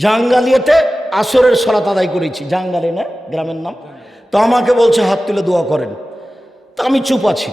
জাঙ্গালিয়াতে আসরের সলাত আদায় করেছি। জাঙ্গালি না, গ্রামের নাম। তো আমাকে বলছে, হাত তুলে দোয়া করেন। তো আমি চুপ আছি।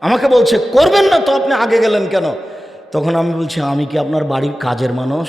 আমাকে বলছে, করবেন না তো, আপনি আগে গেলেন কেন? তখন আমি বলছি, আমি কি আপনার বাড়ির কাজের মানুষ?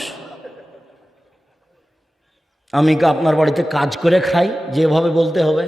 আমি কি আপনার বাড়িতে কাজ করে খাই, যেভাবে বলতে হবে?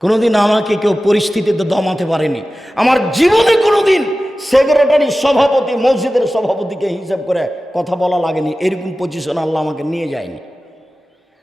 কোনোদিন আমাকে কেউ পরিস্থিতিতে দমাতে পারেনি। আমার জীবনে কোনোদিন সেক্রেটারি সভাপতি, মসজিদের সভাপতিকে হিসাব করে কথা বলা লাগেনি। এরকম পজিশন আল্লাহ আমাকে নিয়ে যায়নি।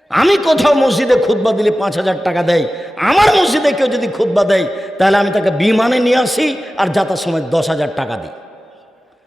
আমি কোথাও মসজিদে খুতবা দিলে পাঁচ হাজার টাকা দেয়। আমার মসজিদে কেউ যদি খুতবা দেয়, তাহলে আমি তাকে বিমানে নিয়ে আসি আর যাতার সময় দশ হাজার টাকা দিই।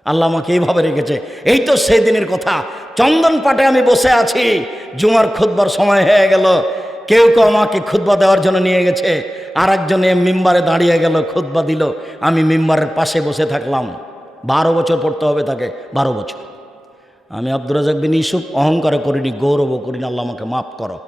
আল্লাহ আমাকে এইভাবে রেখেছে। এই তো সেই দিনের কথা। চন্দন পাটে আমি বসে আছি। জুমার খুতবার সময় হয়ে গেল। কেউ কেউ আমাকে খুতবা দেওয়ার জন্য নিয়ে গেছে। আর একজন মিম্বারে দাঁড়িয়ে গেল, খুতবা দিল, আমি মেম্বারের পাশে বসে থাকলাম। বারো বছর পড়তে হবে তাকে, বারো বছর। আমি আব্দুর রাজাক বিন ইসুফ অহংকার করিনি গৌরবও করিনি, আল্লাহ আমাকে মাফ করো।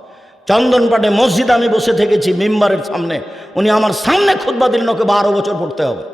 চন্দনপাটে মসজিদ আমি বসে থেকেছি মেম্বারের সামনে, উনি আমার সামনে খুতবা দিলেন, ওকে বারো বছর পড়তে হবে।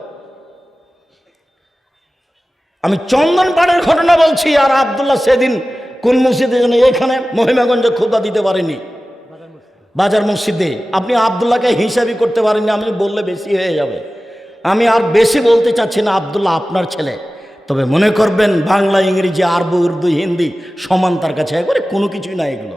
আমি চন্দন পাড়ের ঘটনা বলছি, আর আবদুল্লাহ সেদিন কোন মসজিদে যেন এখানে মহিমাগঞ্জে খুদা দিতে পারেনি। বাজার মসজিদে। আপনি আবদুল্লাহকে হিসাবই করতে পারেননি, আমি বললে বেশি হয়ে যাবে। আমি আর বেশি বলতে চাচ্ছি না, আবদুল্লাহ আপনার ছেলে। তবে মনে করবেন, বাংলা, ইংরেজি, আরবু, উর্দু, হিন্দি সমান তার কাছে, একবারে কোনো কিছুই না এগুলো।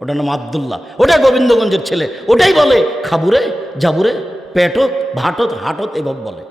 ওটার নাম আবদুল্লাহ। ওটা গোবিন্দগঞ্জের ছেলে। ওটাই বলে, খাবুরে, জাবুরে, পেটত, ভাটত, হাটত, এভাবে বলে।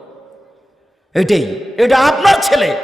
এটাই, এটা আপনার ছেলে।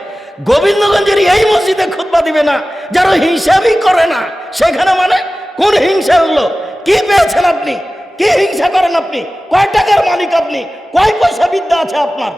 গোবিন্দগঞ্জের এই মসজিদে খুতবা দিবে না যারা হিসাবই করে না, সেখানে মানে কোন হিংসা হলো? কি পেয়েছেন আপনি? কি হিংসা করেন আপনি? কয় টাকার মালিক আপনি? কয় পয়সা বিদ্যা আছে আপনার?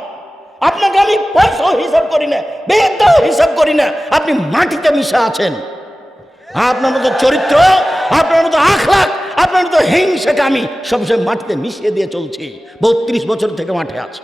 আপনাকে আমি পয়সাও হিসাব করি না, বিদ্যাও হিসাব করি না। আপনি মাটিতে মিশা আছেন। আপনার মতো চরিত্র, আপনার মতো আখলাখ, আপনার মতো হিংসাকে আমি সবসময় মাটিতে মিশিয়ে দিয়ে চলছি। বত্রিশ বছর থেকে মাঠে আছে।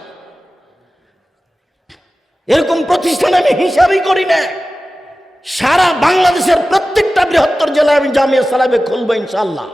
এরকম প্রতিষ্ঠানে আমি হিসাবই করি না। সারা বাংলাদেশের প্রত্যেকটা বৃহত্তর জেলায় আমি জামিয়া সালামে খুলবো ইনশাল্লাহ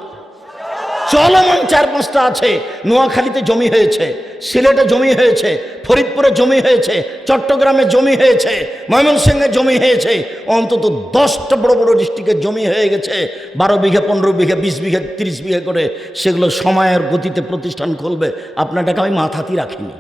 চলমান চার পাঁচটা আছে। নোয়াখালীতে জমি হয়েছে, সিলেটে জমি হয়েছে, ফরিদপুরে জমি হয়েছে, চট্টগ্রামে জমি হয়েছে, ময়মনসিংহে জমি হয়েছে। অন্তত দশটা বড় বড় ডিস্ট্রিক্টের জমি হয়ে গেছে। বারো বিঘা, পনেরো বিঘা, বিশ বিঘা, তিরিশ বিঘা করে সেগুলো সময়ের গতিতে প্রতিষ্ঠান খুলবে। আপনার আপনারটাকে আমি মাথাতেই রাখিনি।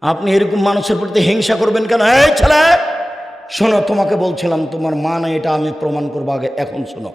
আপনি এরকম মানুষের প্রতি হিংসা করবেন কেন? এই ছেলে! শোনো, তোমাকে বলছিলাম, তোমার মা না এটা আমি প্রমাণ করব আগে। এখন শোনো।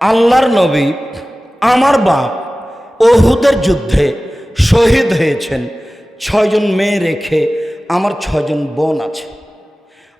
আল্লাহর নবী আমার বাপ ওহুদের যুদ্ধে শহীদ হয়েছেন। ছয়জন মেয়ে রেখে আমার ছয়জন বোন আছে।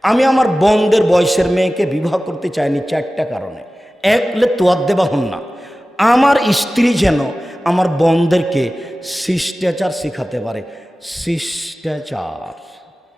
আমি আমার বোনদের বয়সের মেয়েকে বিবাহ করতে চাইনি চারটা কারণে। একলে তোয়ার দেবা হন না। আমার স্ত্রী যেন আমার বোনদেরকে শিষ্টাচার শেখাতে পারে। শিষ্টাচার।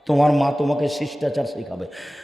তোমার মা তোমাকে শিষ্টাচার শেখাবে।